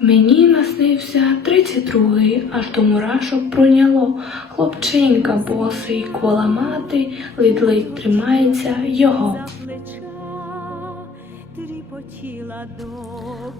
Мені наснився тридцять другий, аж до мурашок пройняло. Хлопчинка босий, кола мати, ледь-ледь тримається його.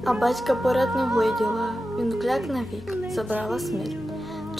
А батька поряд не вгледіла, він кляк навік, забрала смерть.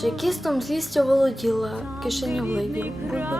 Чекістом злістю володіла, в кишеню вгледів,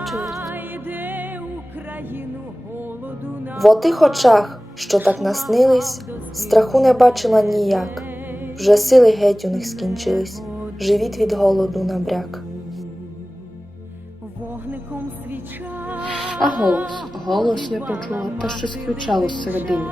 чверть. йде Україну голоду на В отих очах, що так наснились, страху не бачила ніяк. Вже сили геть у них скінчились, живіт від голоду набряк. вогником свіча. А голос, голос я почула, та щось кричало всередині,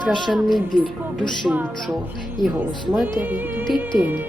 страшенний біль душі відчула, і голос матері, і дитини.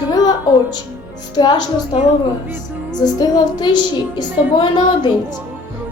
Крила очі, страшно стало враз, застигла в тиші і з тобою наодинці.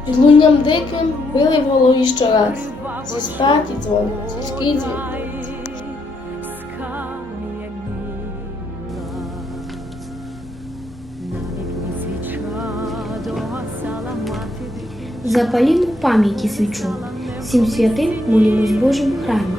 Відлунням диким били в голові щораз. Зі статі дзвонить, сільський дзвін. Запалімо пам'яті свічу, всім святим молімось в Божому храмі,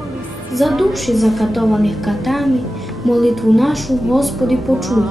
за душі закатованих катами, молитву нашу, Господи, почуй.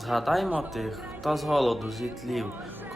Згадаймо тих, хто з голоду зітлів,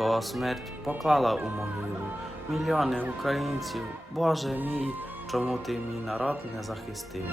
кого смерть поклала у могилу. Мільйони українців, Боже мій, чому ти мій народ не захистив?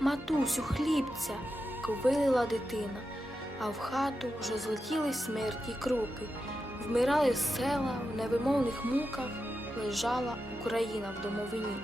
Матусю, хлібця, ковилила дитина, а в хату вже злетіли смерті кроки. Вмирали села в невимовних муках, лежала Україна в домовині.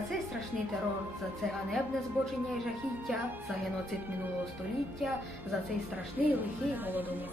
За цей страшний терор, за це ганебне збочення і жахіття, за геноцид минулого століття, за цей страшний лихий голодомор.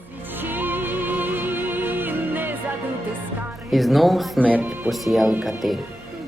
І знов смерть посіяли кати,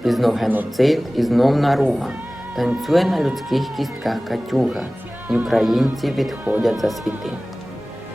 і знов геноцид, і знов наруга. Танцює на людських кістках катюга, і українці відходять за світи.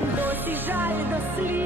Досі жаль до сліз.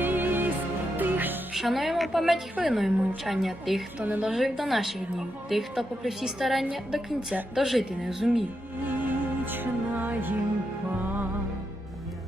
Шануємо пам'ять хвилиною мовчання тих, хто не дожив до наших днів, тих, хто, попри всі старання, до кінця дожити не зумів.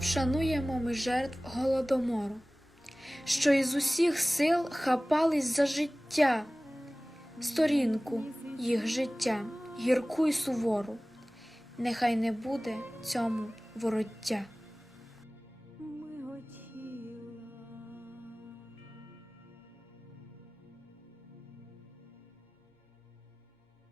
Вшануємо ми жертв голодомору, що із усіх сил хапались за життя, сторінку їх життя, гірку й сувору. Нехай не буде цьому вороття.